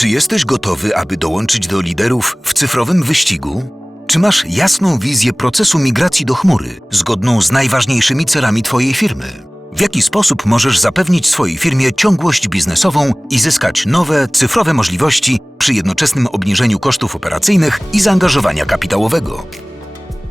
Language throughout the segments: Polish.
Czy jesteś gotowy, aby dołączyć do liderów w cyfrowym wyścigu? Czy masz jasną wizję procesu migracji do chmury, zgodną z najważniejszymi celami Twojej firmy? W jaki sposób możesz zapewnić swojej firmie ciągłość biznesową i zyskać nowe, cyfrowe możliwości przy jednoczesnym obniżeniu kosztów operacyjnych i zaangażowania kapitałowego?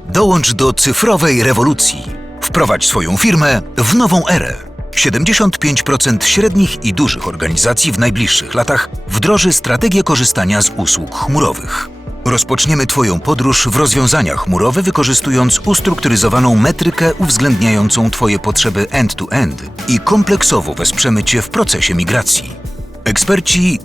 Dołącz do cyfrowej rewolucji. Wprowadź swoją firmę w nową erę. 75% średnich i dużych organizacji w najbliższych latach wdroży strategię korzystania z usług chmurowych. Rozpoczniemy Twoją podróż w rozwiązania chmurowe, wykorzystując ustrukturyzowaną metrykę uwzględniającą Twoje potrzeby end-to-end i kompleksowo wesprzemy Cię w procesie migracji. Eksperci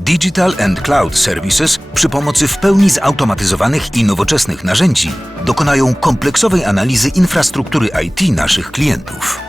Digital and Cloud Services przy pomocy w pełni zautomatyzowanych i nowoczesnych narzędzi dokonają kompleksowej analizy infrastruktury IT naszych klientów.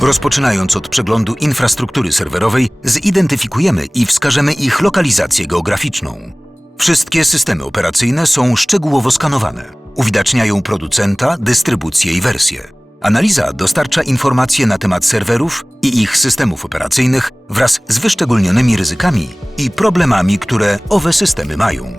Rozpoczynając od przeglądu infrastruktury serwerowej, zidentyfikujemy i wskażemy ich lokalizację geograficzną. Wszystkie systemy operacyjne są szczegółowo skanowane. Uwidaczniają producenta, dystrybucję i wersję. Analiza dostarcza informacje na temat serwerów i ich systemów operacyjnych wraz z wyszczególnionymi ryzykami i problemami, które owe systemy mają.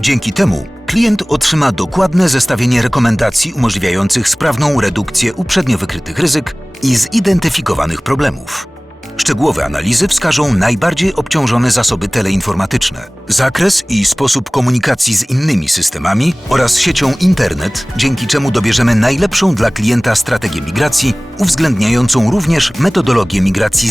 Dzięki temu klient otrzyma dokładne zestawienie rekomendacji umożliwiających sprawną redukcję uprzednio wykrytych ryzyk i zidentyfikowanych problemów. Szczegółowe analizy wskażą najbardziej obciążone zasoby teleinformatyczne, zakres i sposób komunikacji z innymi systemami oraz siecią internet, dzięki czemu dobierzemy najlepszą dla klienta strategię migracji, uwzględniającą również metodologię migracji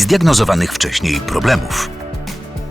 zdiagnozowanych wcześniej problemów.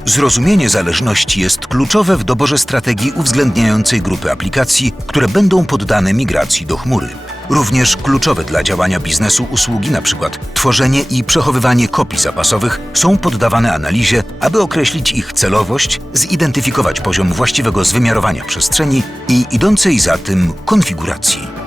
Zrozumienie zależności jest kluczowe w doborze strategii uwzględniającej grupy aplikacji, które będą poddane migracji do chmury. Również kluczowe dla działania biznesu usługi, np. tworzenie i przechowywanie kopii zapasowych, są poddawane analizie, aby określić ich celowość, zidentyfikować poziom właściwego zwymiarowania przestrzeni i idącej za tym konfiguracji.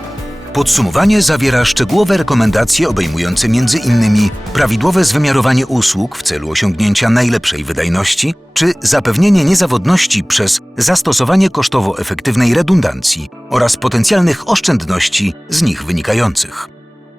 Podsumowanie zawiera szczegółowe rekomendacje obejmujące m.in. prawidłowe zwymiarowanie usług w celu osiągnięcia najlepszej wydajności czy zapewnienie niezawodności przez zastosowanie kosztowo efektywnej redundancji oraz potencjalnych oszczędności z nich wynikających.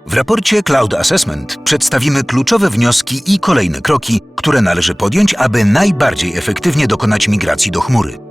W raporcie Cloud Assessment przedstawimy kluczowe wnioski i kolejne kroki, które należy podjąć, aby najbardziej efektywnie dokonać migracji do chmury.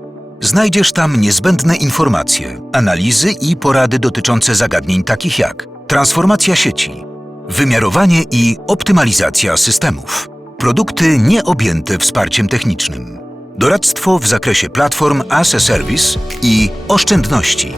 Znajdziesz tam niezbędne informacje, analizy i porady dotyczące zagadnień takich jak transformacja sieci, wymiarowanie i optymalizacja systemów, produkty nieobjęte wsparciem technicznym, doradztwo w zakresie platform as a service i oszczędności.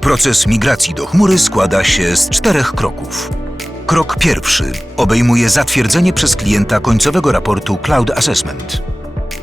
Proces migracji do chmury składa się z czterech kroków. Krok pierwszy obejmuje zatwierdzenie przez klienta końcowego raportu Cloud Assessment.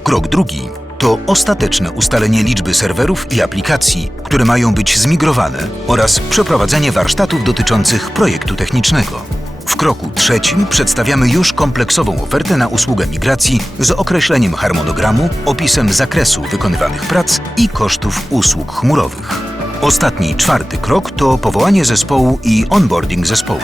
Krok drugi to ostateczne ustalenie liczby serwerów i aplikacji, które mają być zmigrowane oraz przeprowadzenie warsztatów dotyczących projektu technicznego. W kroku trzecim przedstawiamy już kompleksową ofertę na usługę migracji z określeniem harmonogramu, opisem zakresu wykonywanych prac i kosztów usług chmurowych. Ostatni, czwarty krok to powołanie zespołu i onboarding zespołu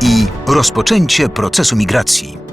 i rozpoczęcie procesu migracji.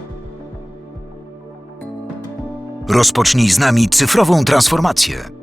Rozpocznij z nami cyfrową transformację.